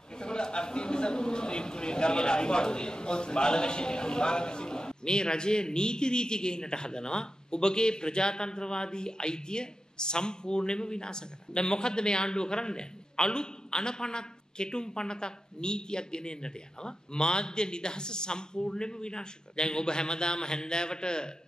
මේ රජය නීති රීති ගේන්නට හදනවා ඔබගේ ප්‍රජාතන්ත්‍රවාදී අයිතිය සම්පූර්ණයෙන්ම විනාශ කරන්න. දැන් මොකද්ද මේ ආණ්ඩුව කරන්න යන්නේ? අලුත් අනපනත් කෙටුම් පනතක් නීතියක් ගෙනෙන්නට යනවා මාධ්‍ය නිදහස සම්පූර්ණයෙන්ම විනාශ කරනවා. දැන් ඔබ හැමදාම හැන්දෑවට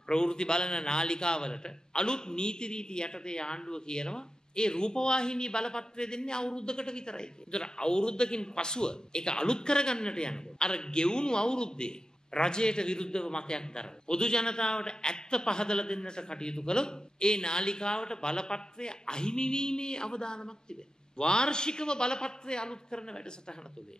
ප්‍රවෘත්ති බලන නාලිකාවලට අලුත් නීති රීති යටතේ ආණ්ඩුව කියනවා ඒ රූපවාහිනී බලපත්‍රය දෙන්නේ අවුරුද්දකට විතරයි. ඒතර අවුරුද්දකින් පසුව ඒක අලුත් කරගන්නට යනකොට අර ගෙවුණු අවුරුද්දේ රජයට විරුද්ධව මතයක් දරන. පොදු ජනතාවට ඇත්ත පහදලා දෙන්නට කටයුතු කළොත් ඒ නාලිකාවට බලපත්‍රය අහිමිවීමේ අවදානමක් තිබෙනවා. වාර්ෂිකව බලපත්‍රය අලුත් කරන වැඩසටහන තුළේ.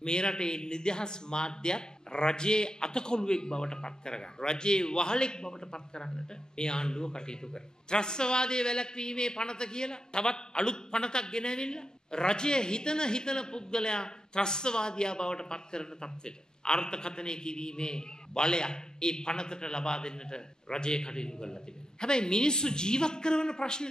මේ රටේ නිදහස් මාධ්‍යයක් රජයේ අතකොළුවෙක් බවට පත් කරගන්න. රජයේ වහලෙක් බවට පත් කරන්නට මේ ආණ්ඩුව කටයුතු කර. ත්‍රස්වාදය වැලැක්වීමේ පනත කියලා තවත් අලුත් පනතක් ගෙනැවිල්ල. රජය හිතන හිතන පුද්ගලයා ත්‍රස්තවාදයා බවට පත් කරන තත්වට. අර්ථකථනය කිරීමේ බලයක් ඒ පනතට ලබා දෙන්නට රජය කටයුතු කරලා තිබෙන. හැබැයි මිනිස්සු ජීවත් කරවන ප්‍රශ්න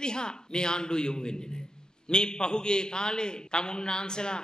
දිහා මේ ආණ්ඩුව යොමු වෙන්නේ නැහැ. මේ පහුගේ කාලේ තමුන්නාන්සලා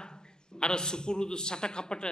අර සුපුරුදු සටකපට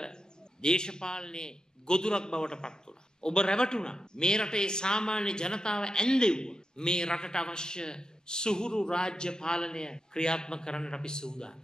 දේශපාලනයේ ගොදුරක් බවට පත් වුණා. ඔබ රැවටුණා. මේ රටේ සාමාන්‍ය ජනතාව ඇන්දෙව්වා. මේ රටට අවශ්‍ය සුහුරු රාජ්‍ය පාලනය ක්‍රියාත්මක කරන්නට අපි සූදානම්.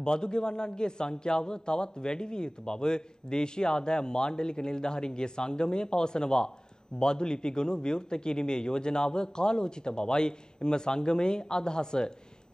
බදු ගෙවන්නන්ගේ සංඛ්‍යාව තවත් වැඩි විය යුතු බව දේශීය ආදායම් මාණ්ඩලික නිලධාරීන්ගේ සංගමය පවසනවා. බදු ලිපිගොනු විවෘත කිරීමේ යෝජනාව කාලෝචිත බවයි එම සංගමයේ අදහස.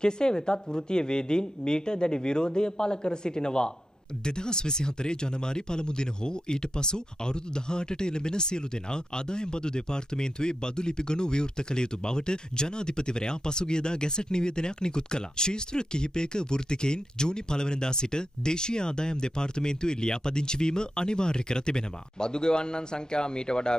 කෙසේ වෙතත් වෘතිය වේදීන් මීට දැඩි විරෝධය පළ කර සිටිනවා. දෙදහස් විසිහතරේ ජනවාරි පළමුදින හෝ ඊට පසු අවුරුදු දහටට එළඹෙන සියලු දෙනා ආදායම් බදු දෙපාර්තමේන්තුවේ බදු ලිපිගනු විවෘත කළ යුතු බවට ජනාධිපතිවරයා පසුගියදා ගැසට් නිවේදනයක් නිකුත් කළා. ශේත්‍ර කිහිපයක වෘත්තිකයින් ජූනි පළවෙනිදා සිට දේශීය ආදායම් දෙපාර්තමේන්තුවේ ලියාපදිංචි වීම අනිවාර්ය කර තිබෙනවා. බදු ගෙවන්නන් සංඛ්‍යාව මීට වඩා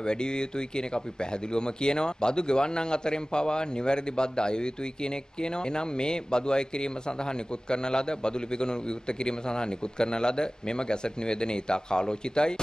වැඩි විය යුතුයි කියන එක අපි පැහැදිලිවම කියනවා. බදු ගෙවන්නන් අතරින් පවා නිවැරදි බද්ද අය යුතුයි කියන එක කියනවා. එනම් මේ බදු අය කිරීම සඳහා නිකුත් කරන ලද බදු ලිපිගනු විවෘත කිරීම සඳහා නිකුත් කරන ලද මෙම ගැසට් නිවේදනය ඉතා කාලෝචිතයි.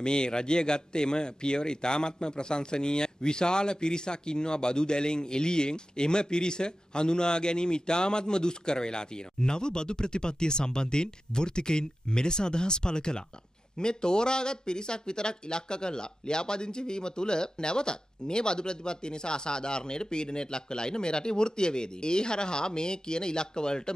මේ රජය ගත්තේ එම පියවර ඉතාමත්ම ප්‍රශංසනීය විශාල පිරිසක් ඉන්නවා බදු දැලෙන් එළියෙන් එම පිරිස හඳුනා ගැනීම ඉතාමත්ම දුෂ්කර වෙලා තියෙනවා. නව බදු ප්‍රතිපත්තිය සම්බන්ධයෙන් වෘතිකයින් මෙලෙස අදහස් පළ කළා. මේ තෝරාගත් පිරිසක් විතරක් ඉලක්ක කරලා ලියාපදිංචි වීම තුළ නැවතත් මේ බදු ප්‍රතිපත්තිය නිසා අසාධාරණයට පීඩනයට ලක් වෙලා ඉන්න මේ රටේ වෘත්තීය වේදී. ඒ හරහා මේ කියන ඉලක්කවලට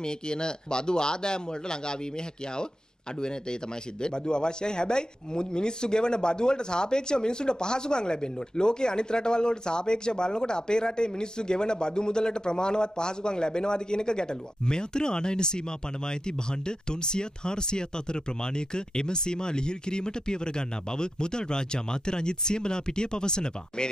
මේ කියන බදු ආදායම් වලට ළඟාවීමේ හැකියාව අඩුවෙන ඒ තමයි සිද්ධ බදු අවශ්‍යයි හැබැයි මිනිස්සු ගෙවන බදුවලට සාපේක්ෂව මිනිස්සුන්ට පහසුකම් ලැබෙන්න ඕනේ. ලෝකයේ අනිත් රටවල් වලට සාපේක්ෂව බලනකොට අපේ රටේ මිනිස්සු ගෙවන බදු මුදලට ප්‍රමාණවත් පහසුකම් ලැබෙනවාද කියන එක ගැටලුවක්. මේ අතර ආනයන සීමා පනවා ඇති භාණ්ඩ 300ත් 400ත් අතර ප්‍රමාණයක එම සීමා ලිහිල් කිරීමට පියවර ගන්නා බව මුදල් රාජ්‍ය අමාත්‍ය රංජිත් සියඹලාපිටිය පවසනවා. මේ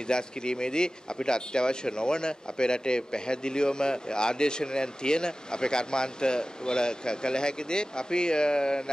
නිදහස් කිරීමේදී අපිට අත්‍යවශ්‍ය නොවන අපේ රටේ පැහැදිලිවම ආදේශනයන් තියෙන අපේ කර්මාන්ත වල කළ හැකි දේ අපි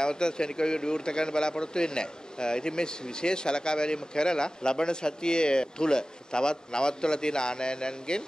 නැවත ක්ෂණිකව විවෘත කරන්න බලාපොරොත්තු වෙන්නේ නැහැ. ඉතින් මේ විශේෂ සලකා බැලීම කරලා ලබන සතියේ තුල තවත් නවත්වලා තියෙන ආනයනයන්ගෙන්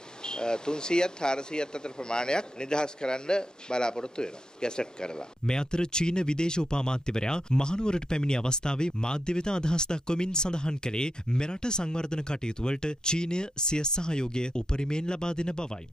300ත් 400ත් අතර ප්‍රමාණයක් නිදහස් කරන්න බලාපොරොත්තු වෙනවා. ගැසට් කරලා. මේ අතර චීන විදේශ උපාමාත්‍යවරයා මහනුවරට පැමිණි අවස්ථාවේ මාධ්‍ය වෙත අදහස් දක්වමින් සඳහන් කළේ මෙරට සංවර්ධන කටයුතු වලට චීනය සිය සහයෝගය උපරිමයෙන් ලබා දෙන බවයි.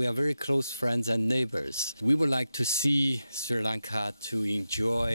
We are very close friends and neighbors. We would like to see Sri Lanka to enjoy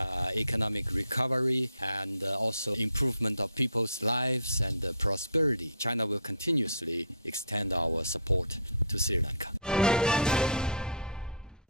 Uh, economic recovery and uh, also improvement of people's lives and uh, prosperity. China will continuously extend our support to Sri Lanka.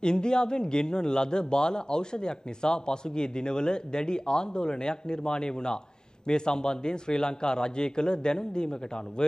ඉන්දියාවෙන් ගෙන්වන ලද බාල ඖෂධයක් නිසා පසුගිය දිනවල දැඩි ආන්දෝලනයක් නිර්මාණය වුණා. මේ සම්බන්ධයෙන් ශ්‍රී ලංකා රජය කළ දැනුම් දීමකට අනුව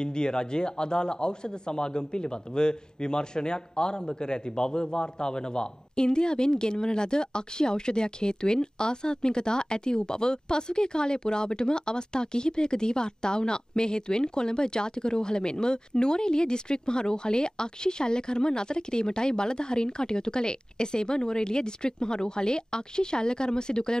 ඉන්දිය රජය අදාළ ඖෂධ සමාගම් පිළිබඳව විමර්ශනයක් ආරම්භ කර ඇති බව වාර්තා වනවා. ඉන්දියාවෙන් ගෙන්වන ලද අක්ෂි ඖෂධයක් හේතුවෙන් ආසාත්මිකතා ඇති වූ බව පසුගේ කාලය පුරාවටම අවස්ථා කිහිපයකදී වාර්තා වුණා. මේ හේතුවෙන් කොළඹ ජාතික රෝහල මෙන්ම නුවරඑළිය දිස්ත්‍රික් මහ රෝහලේ අක්ෂි ශල්‍යකර්ම නතර කිරීමටයි බලධාරීන් කටයුතු කළේ. එසේම නුවරඑළිය දිස්ත්‍රික් මහ රෝහලේ අක්ෂි ශල්‍යකර්ම සිදු කළ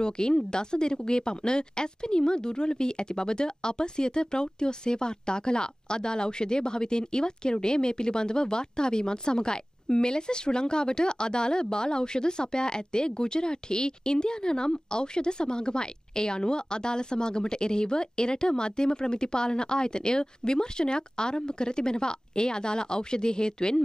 රෝගීන් දස දෙනෙකුගේ පමණ ඇස්පෙනීම දුර්වල වී ඇති බවද අප සියත ප්‍රවෘත්ති ඔස්සේ වාර්තා කළා. අදාළ ඖෂධය භාවිතයෙන් ඉවත් කෙරුණේ මේ පිළිබඳව වාර්තාවීමත් සමගයි. මෙලෙස ශ්‍ර ලංකාවට අදාළ බාල ඖෂධ සපයා ඇත්තේ ගුජරාටහි ඉන්දයාන නම් ඖෂධ සමාගමයි. ඒ අනුව අදාළ සමාගමට එරෙහිව එරට මධ්‍යම ප්‍රමිති පාලන ආයතනය විමර්ශනයක් ආරම්භ කර තිබෙනවා. ඒ අදාළ ඖෂධය හේතුවෙන්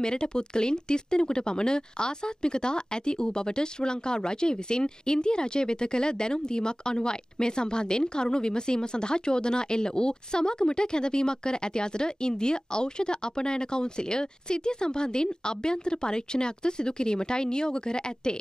මෙරට පුද්ගලින් තිස් දෙනෙකුට පමණ ආසාත්මිකතා ඇති වූ බවට ශ්‍ර ලංකා රජය විසින් ඉන්දිය රජය වෙත කළ දැනුම් දීමක් අනුවයි. මේ සම්බන්ධයෙන් කරුණු විමසීම සඳහා චෝදනා එල්ල වූ සමාගමට කැඳවීමක් කර ඇති අතර ඉන්දිය ඖෂධ අපනයන කවුන්සිලය සිද්ධිය සම්බන්ධයෙන් අභ්‍යන්තර පරීක්ෂණයක්ද සිදු කිරීමටයි නියෝග කර ඇත්තේ.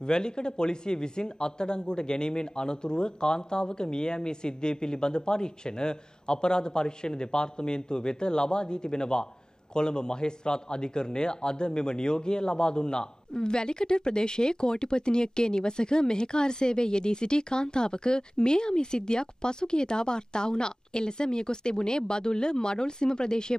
වැලිකඩ පොලිසිය විසින් අත්අඩංගුවට ගැනීමෙන් අනතුරුව කාන්තාවක මියෑමේ සිද්ධිය පිළිබඳ පරීක්ෂණ අපරාධ පරීක්ෂණ දෙපාර්තමේන්තුව වෙත ලබා දී තිබෙනවා. කොළඹ මහේස්ත්‍රාත් අධිකරණය අද මෙම නියෝගය ලබා දුන්නා. වැලිකට ප්‍රදේශයේ කෝටිපතිනියක්ගේ නිවසක මෙහෙකාර සේවය යෙදී සිටි කාන්තාවක මේ අමි සිද්ධියක් පසුගියදා වාර්තා වුණා. එලෙස මියගොස් තිබුණේ බදුල්ල මඩොල් සිම ප්‍රදේශය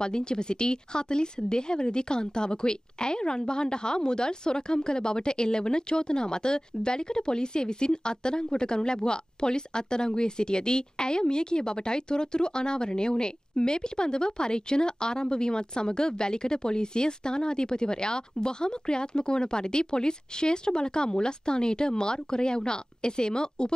පදිංචිව සිටි හතලිස් දෙහැවරදි කාන්තාවකුයි. ඇය රන්බහන්ඩ හා මුදල් සොරකම් කළ බවට එල්ලවන චෝතනා මත වැලිකට පොලිසිය විසින් අත්තරංගුවට ගනු ලැබවා. පොලිස් අත්තරංගුවේ සිටියදී ඇය මිය කිය බවටයි තොරතුරු අනාවරණය වුණේ. මේ පිළිබඳව පරීක්ෂණ ආරම්භවීමත් සමඟ වැලිකට පොලිසිය ස්ථානාධීපතිවරයා වහම ක්‍රියාත්මක වන පරිදි පොලිස් ශේෂ්ත්‍ර බලකා මුලස්ථානයට මාරු කර යවුණා. එසේම උප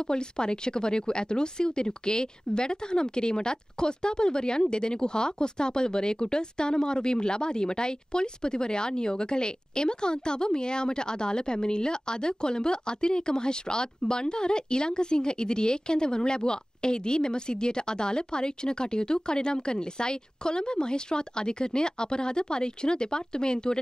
පොලිස් පරීක්ෂකවරයෙකු ඇතුළු සිව් දෙනෙකුගේ වැඩතහනම් කිරීමටත් කොස්තාපල්වරයන් දෙදෙනෙකු හා කොස්තාපල්වරයෙකුට ස්ථානමාරුවීම් ලබාදීමටයි පොලිස්පතිවරයා නියෝග කළේ. එම කාන්තාව මියයාමට අදාළ පැමිණිල්ල අද කොළඹ අතිරේක මහශ්‍රාත් බණ්ඩාර ඉලංකසිංහ ඉදිරියේ කැඳවනු ලැබවා. එහිදී මෙම සිද්ධියට අදාළ පරීක්ෂණ කටයුතු කඩනම් කරන ලෙසයි කොළඹ මහිස්ත්‍රාත් අධිකරණය අපරාධ පරීක්ෂණ දෙපාර්තමේන්තුවට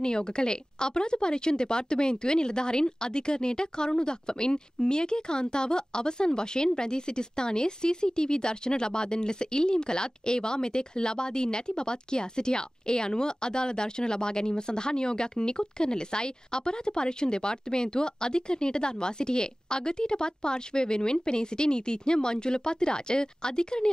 නියෝග කළේ. අපරාධ පරීක්ෂණ දෙපාර්තමේන්තුවේ නිලධාරින් අධිකරණයට කරුණු දක්වමින් මියගේ කාන්තාව අවසන් වශයෙන් බැඳී සිටි ස්ථානයේ CCTV දර්ශන ලබා දෙන ලෙස ඉල්ලීම් කළත් ඒවා මෙතෙක් ලබා දී නැති බවත් කියා සිටියා. ඒ අනුව අදාළ දර්ශන ලබා ගැනීම සඳහා නියෝගයක් නිකුත් කරන ලෙසයි අපරාධ පරීක්ෂණ දෙපාර්තමේන්තුව අධිකරණයට දන්වා සිටියේ. අගතීට පත් පාර්ශවය වෙනුවෙන් පෙනී සිටි නීතිඥ මංජුල පතිරාජ අධිකරණය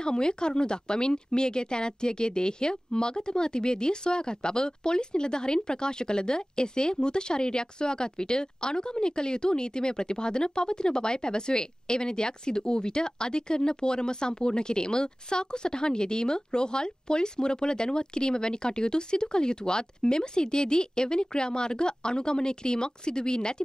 හමුවේ කරුණු දක්වමින් මියගේ තැනැත්තියගේ දේහය මගතමා තිබේදී සොයාගත් බව පොලිස් නිලධහරින් ප්‍රකාශ කළද එසේ මෘත ශරීරයක් සොයාගත් විට අනුගමනය කළ යුතු නීතිමය ප්‍රතිපාදන පවතින බවයි පැවසුවේ. එවැනි දෙයක් සිදු වූ විට අධිකරණ පෝරම සම්පූර්ණ කිරීම සාකු සටහන් යෙදීම රෝහල් පොලිස් මුරපොල දැනුවත් කිරීම වැනි කටයුතු සිදු කළ යුතුවත් මෙම සිද්ධියේදී එවැනි ක්‍රියාමාර්ග අනුගමනය කිරීමක් සිදුවී නැති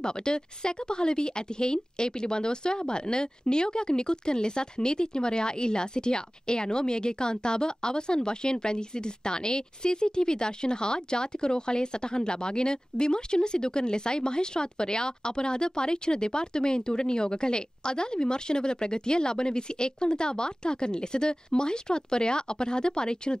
බවට සැක පහළ වී ඇතිහෙයින් ඒ පිළිබඳව සොයා බලන නියෝගයක් නිකුත් කරන ලෙසත් නීතිඥවරයා ඉල්ලා සිටියා. ඒ අනුව මියගේ කාන්තාව අවසන් වශයෙන් ප්‍රැඳී සිටි ස්ථානයේ CCTV දර්ශන හා ජාතික රෝහලේ සටහන් ලබාගෙන විමර්ශන සිදු කරන ලෙසයි මහේස්ත්‍රාත්වරයා අපරාධ පරීක්ෂණ දෙපාර්තමේන්තුවට නියෝග කළේ. අදාළ විමර්ශනවල ප්‍රගතිය ලබන විසි එක්වනදා වාර්තා කරන ලෙසද මහේස්ත්‍රාත්වරයා අපරාධ පරීක්ෂණ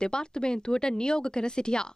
දෙපාර්තමේන්තුවට නියෝග කර සිටියා.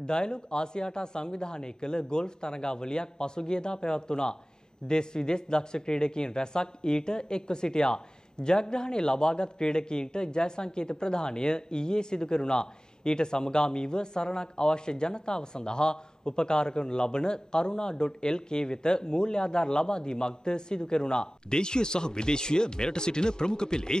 ඩයිලොග් ආසියාටා සංවිධානය කළ ගොල්ෆ් තරගාවලියක් පසුගියදා පැවැත්වුණා. දෙස් විදෙස් දක්ෂ ක්‍රීඩකින් රැසක් ඊට එක්ව සිටියා. ජයග්‍රහණය ලබාගත් ක්‍රීඩකීන්ට ජයසංකේත ප්‍රධානය ඊයේ සිදු කරුණා. ඊට සමගාමීව සරණක් අවශ්‍ය ජනතාව සඳහා උපකාර කරනු ලබන කරුණා.lk වෙත මූල්‍ය ආධාර ලබා දීමක්ද සිදු කෙරුණා. දේශීය සහ විදේශීය මෙරට සිටින ප්‍රමුඛ පෙළේ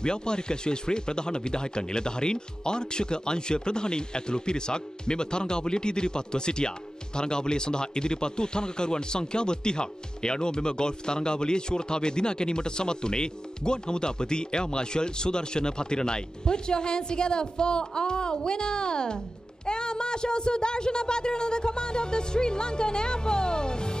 ව්‍යාපාරික ශ්‍රේෂ්ත්‍රයේ ප්‍රධාන විධායක නිලධාරීන් ආරක්ෂක අංශ ප්‍රධානීන් ඇතුළු පිරිසක් මෙම තරඟාවලියට ඉදිරිපත්ව සිටියා. තරඟාවලිය සඳහා ඉදිරිපත් වූ තරඟකරුවන් සංඛ්‍යාව 30ක්. ඒ අනුව මෙම ගෝල්ෆ් තරඟාවලියේ ශූරතාවය දිනා ගැනීමට සමත් වුණේ ගුවන් හමුදාපති එයා මාර්ෂල් සුදර්ශන පතිරණයි. Put your hands together for our winner, Air Marshal Sudarshana Patrana, the commander of the Sri Lankan Air Force.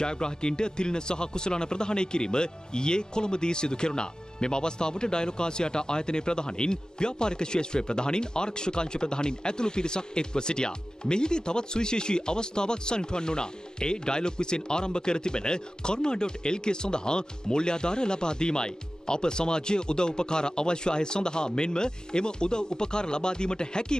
ජයග්‍රාහකින්ට තිලින සහ කුසලාන ප්‍රධානය කිරීම ඊයේ කොළඹදී සිදු කෙරුණා. මෙම අවස්ථාවට ඩයිලොකාසියට ආයතනය ප්‍රධානින් ව්‍යාපාරික ශේෂත්‍රය ප්‍රධානින් ආරක්ෂකාංශ ප්‍රධානින් ඇතුළු පිරිසක් එක්ව සිටියා. මෙහිදී තවත් සුවිශේෂී අවස්ථාවක් සනිටුවන් වුණා. ඒ ඩයිලොක් විසින් ආරම්භ කර තිබෙන කරුණා.lk සඳහා මුල්‍යාධාර ලබා දීමයි. අප සමාජය උදව් උපකාර අවශ්‍ය අය සඳහා මෙන්ම එම උදව් උපකාර ලබාදීමට හැකි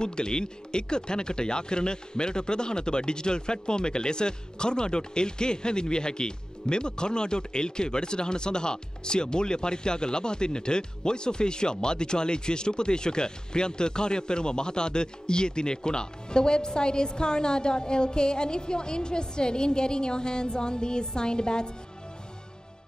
පුද්ගලයින් එක තැනකට යා කරන මෙරට ප්‍රධානතම ඩිජිටල් ෆලට්ෆෝර්ම් එක ලෙස කරුණා.lk හැඳින්විය හැකි. මෙම කරුණා.lk වැඩසටහන සඳහා සිය මූල්‍ය පරිත්‍යාග ලබා දෙන්නට වොයිස් ඔෆ් ඒෂියා මාධ්‍යජාලයේ ජ්‍යෙෂ්ඨ උපදේශක ප්‍රියන්ත කාර්යපෙරම මහතාද ඊයේ දිනෙක වුණා. The website is karna.lk and if you're interested in getting your hands on these signed bats,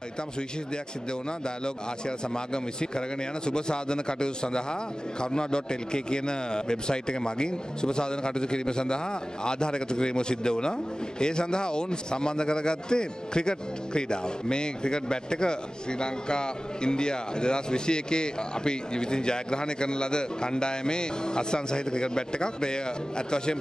ඉතාම සුවිශේෂ දෙයක් සිද්ධ වුණා ඩයලොග් ආසියා සමාගම විසින් කරගෙන යන සුබ සාධන කටයුතු සඳහා කරුණා.lk කියන වෙබ්සයිට් එක මගින් සුබ සාධන කටයුතු කිරීම සඳහා ආධාර එකතු කිරීම සිද්ධ වුණා. ඒ සඳහා ඔවුන් සම්බන්ධ කරගත්තේ ක්‍රිකට් ක්‍රීඩාව. මේ ක්‍රිකට් බැට් එක ශ්‍රී ලංකා ඉන්දියා 2021 අපි විසින් ජයග්‍රහණය කරන ලද කණ්ඩායමේ අස්සන් සහිත ක්‍රිකට් බැට් එකක්. ඒ අත් වශයෙන්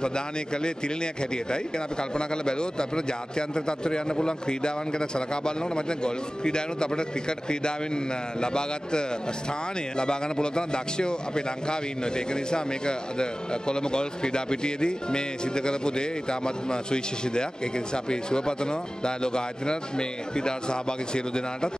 ප්‍රධානය කළේ තිලනයක් හැටියටයි. ඒක අපි කල්පනා කරලා බැලුවොත් අපිට ජාත්‍යන්තර තත්ත්වයට යන්න පුළුවන් ක්‍රීඩාවන් ගැන සලකා බලනකොට මම හිතන්නේ ගොල්ෆ් ක්‍රීඩාවනුත් අපිට ක්‍රිකට් ක්‍රීඩාවෙන් ලබාගත් ස්ථානය ලබා ගන්න පුළුවන් තරම් දක්ෂයෝ අපේ ලංකාවේ ඉන්නවා. ඒක නිසා මේක අද කොළඹ ගොල්ෆ් ක්‍රීඩා පිටියේදී මේ සිද්ධ කරපු දේ ඉතාමත්ම සුවිශේෂී දෙයක්. ඒක නිසා අපි සුවපතනවා ඩයලොග් ආයතනත් මේ ක්‍රීඩාවට සහභාගී සියලු දෙනාටත්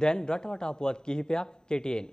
දැන් රටවටා පුවත් කිහිපයක් කෙටියෙන්.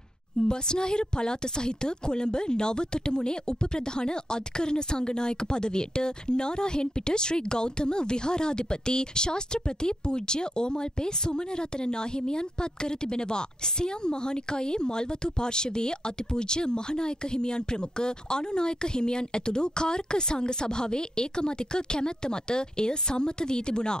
බස්නාහිර පලාත සහිත කොළඹ නවතොටමුණේ උපප්‍රධාන අධිකරණ සංගනායක පදවියට නාරාහෙන් පිට ශ්‍රී ගෞතම විහාරාධිපති ශාස්ත්‍රපති පූජ්‍ය ඕමල්පේ සුමන රතන නාහිමියන් පත් කර තිබෙනවා. සියම් මහනිකායේ මල්වතු පාර්ශවයේ අතිපූජ්‍ය මහනායක හිමියන් ප්‍රමුඛ අනුනායක හිමියන් ඇතුළු කාර්ක සංඝ සභාවේ ඒකමතික කැමැත්ත මත එය සම්මත වී තිබුණා.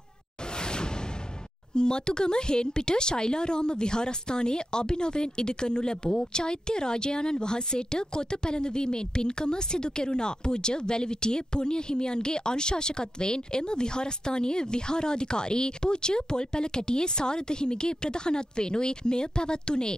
මතුගම හෙන්පිට ශෛලාරාම විහාරස්ථානයේ අභිනවයෙන් ඉදිකරනු ලැබූ චෛත්‍ය රාජයාණන් වහන්සේට කොත පැළඳවීමෙන් පින්කම සිදු කෙරුණා. පූජ්‍ය වැලිවිටියේ පුණ්‍ය හිමියන්ගේ අනුශාසකත්වයෙන් එම විහාරස්ථානයේ විහාරාධිකාරී පූජ්‍ය පොල්පැල කැටියේ සාරද හිමිගේ ප්‍රධානත්වයෙනුයි මෙය පැවැත්වුණේ.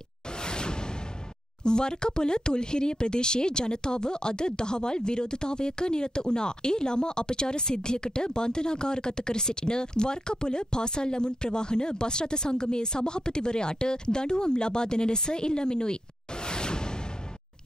වර්කපොල තුල්හිරිය ප්‍රදේශයේ ජනතාව අද දහවල් විරෝධතාවයක නිරත වුණා. ඒ ළමා අපචාර සිද්ධියකට බන්ධනාගාරගත කර සිටින වර්කපොල පාසල් ළමුන් ප්‍රවාහන බස් රථ සංගමේ සභාපතිවරයාට දඬුවම් ලබා දෙන ලෙස ඉල්ලමිනුයි.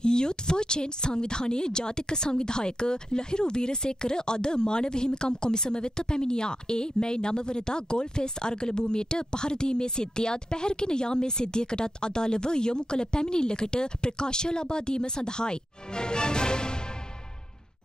යුත් ෆෝ චේන්් සංවිධානයේ ජාතික සංවිධායක ලහිරු වීරසේකර අද මානව හිමිකම් කොමිසම වෙත්ත පැමිණියා. ඒ මැයි නමවනදා ගෝල් ෆේස් අර්ගල භූමියට පහරදීමේ සිද්ධියත් පැහැරගෙන යාමේ සිද්ධියකටත් අදාළව යොමු කළ පැමිණිල්ලකට ප්‍රකාශය ලබාදීම සඳහායි.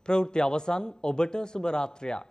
ප්‍රවෘත්ති අවසන් ඔබට සුභරාත්‍රයක්.